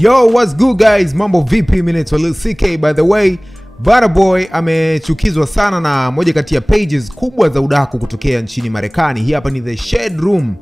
Yo, what's good guys? Mambo vipi? Mimi naitwa Lil CK by the way. Burna Boy amechukizwa sana na moja kati ya pages kubwa za udaku kutokea nchini Marekani. Hii hapa ni The Shade Room.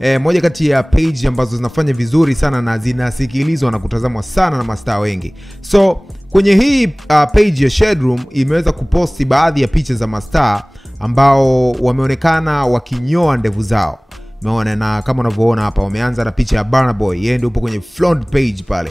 E, moja kati ya page ambazo zinafanya vizuri sana na zinasikilizwa na kutazamwa sana na mastaa wengi. So kwenye hii uh, page ya Shade Room imeweza kuposti baadhi ya picha za mastaa ambao wameonekana wakinyoa ndevu zao umeona? Na kama unavyoona hapa wameanza na picha ya Burna Boy. Yeye ndio upo kwenye front page pale.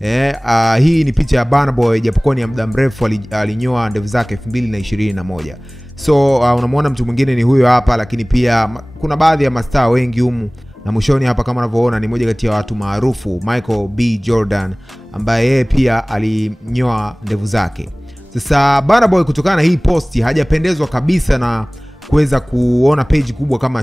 Eh, uh, hii ni picha ya Burna Boy japokuwa ni ya muda mrefu ali- alinyoa ndevu zake 2021 so uh, unamwona mtu mwingine ni huyo hapa lakini pia kuna baadhi ya mastaa wengi humu. Na mwishoni hapa kama unavyoona ni moja kati ya watu maarufu Michael B. Jordan ambaye yeye pia alinyoa ndevu zake. Sasa Burna Boy kutokana na hii posti hajapendezwa kabisa na kuweza kuona page kubwa kama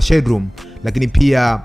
Shade Room, lakini pia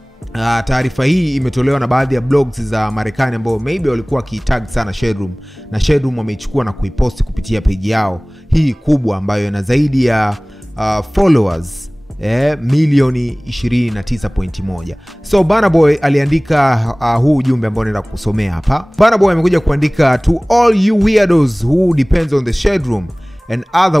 uh, taarifa hii imetolewa na baadhi ya blogs za Marekani ambao maybe walikuwa wakiitag sana Shedroom. Na Shedroom Room wameichukua na kuiposti kupitia peji yao. Hii kubwa ambayo ina zaidi ya uh, followers eh, milioni 29.1 so Burna Boy aliandika uh, huu ujumbe ambao naenda kusomea hapa. Burna Boy amekuja kuandika to all you weirdos who depends on the Shedroom and other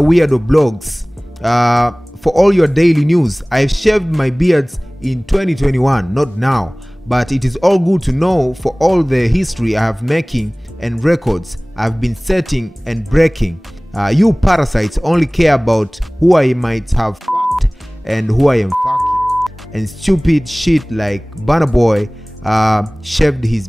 weirdo blogs uh, for all your daily news. I've shaved my beards in 2021 not now but it is all good to know for all the history I have making and records I've been setting and breaking. Uh, you parasites only care about who I might have fucked and who I am fucking. And stupid shit like Burna Boy uh, shaved his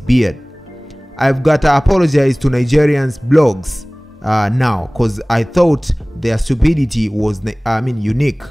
beard. I've got to apologize to Nigerians blogs uh, now because I thought their stupidity was I mean unique.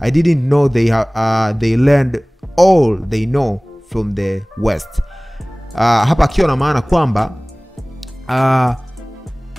I didn't know they have uh, they learned all they know from the West. Uh, hapa akiwa na maana kwamba uh,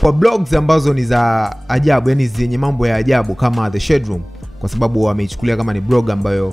kwa blogs ambazo ni za ajabu yani zenye mambo ya ajabu kama The Shade Room kwa sababu wameichukulia kama ni blog ambayo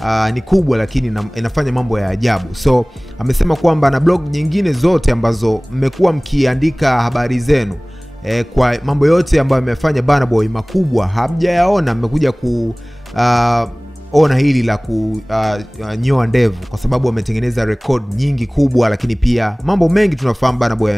uh, ni kubwa lakini na, inafanya mambo ya ajabu so amesema kwamba na blog nyingine zote ambazo mmekuwa mkiandika habari zenu eh, kwa mambo yote ambayo amefanya Burna Boy makubwa hamjayaona mmekuja ku uh, ona hili la kunyoa uh, ndevu kwa sababu ametengeneza rekod nyingi kubwa lakini pia mambo mengi tunafahamu Burna Boy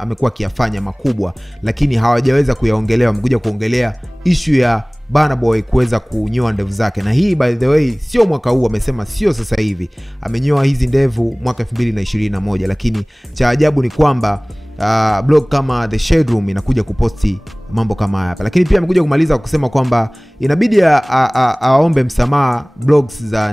amekuwa akiyafanya makubwa lakini hawajaweza kuyaongelea. Wamekuja kuongelea ishu ya Burna Boy kuweza kunyoa ndevu zake. Na hii by the way sio mwaka huu amesema sio sasa hivi. Amenyoa hizi ndevu mwaka 2021 lakini cha ajabu ni kwamba uh, blog kama The Shade Room inakuja kuposti mambo kama haya hapa. Lakini pia amekuja kumaliza kusema kwamba inabidi aombe msamaha blogs za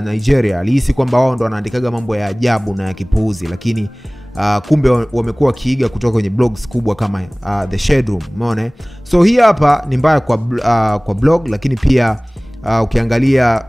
Nigeria. Alihisi kwamba wao ndo wanaandikaga mambo ya ajabu na ya kipuuzi lakini uh, kumbe wamekuwa wakiiga kutoka kwenye blogs kubwa kama uh, The Shade Room. Umeona eh? so hii hapa ni mbaya kwa, uh, kwa blog lakini pia uh, ukiangalia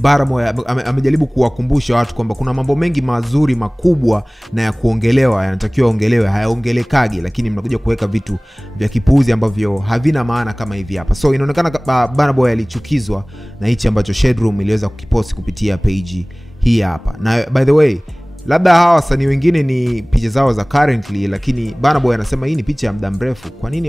Baramo ame- amejaribu kuwakumbusha watu kwamba kuna mambo mengi mazuri makubwa na ya kuongelewa yanatakiwa ongelewe, hayaongelekagi lakini mnakuja kuweka vitu vya kipuuzi ambavyo havina maana kama hivi hapa. So inaonekana ka- Burna alichukizwa na hichi ambacho Shade Room iliweza kukiposti kupitia page hii hapa. Na by the way labda hawa wasanii wengine ni picha zao za currently lakini Burna Boy anasema hii ni picha ya muda mrefu. Kwa nini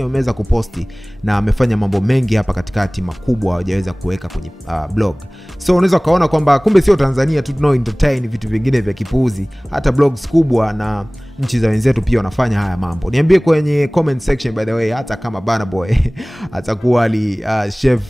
ameweza kuposti na amefanya mambo mengi hapa katikati makubwa hawajaweza kuweka kwenye uh, blog? So unaweza ukaona kwamba kumbe sio tanzania tu tunao entertain vitu vingine vya kipuuzi hata blogs kubwa na nchi za wenzetu pia wanafanya haya mambo. Niambie kwenye comment section by the way hata kama Burna Boy atakuwa ali uh, chef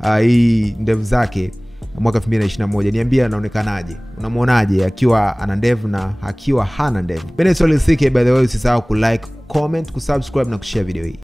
uh, hii ndevu zake mwaka 2021 niambie anaonekanaje? Unamwonaje akiwa ana ndevu na akiwa hana ndevu? By the way usisahau kulike comment kusubscribe na kushare video hii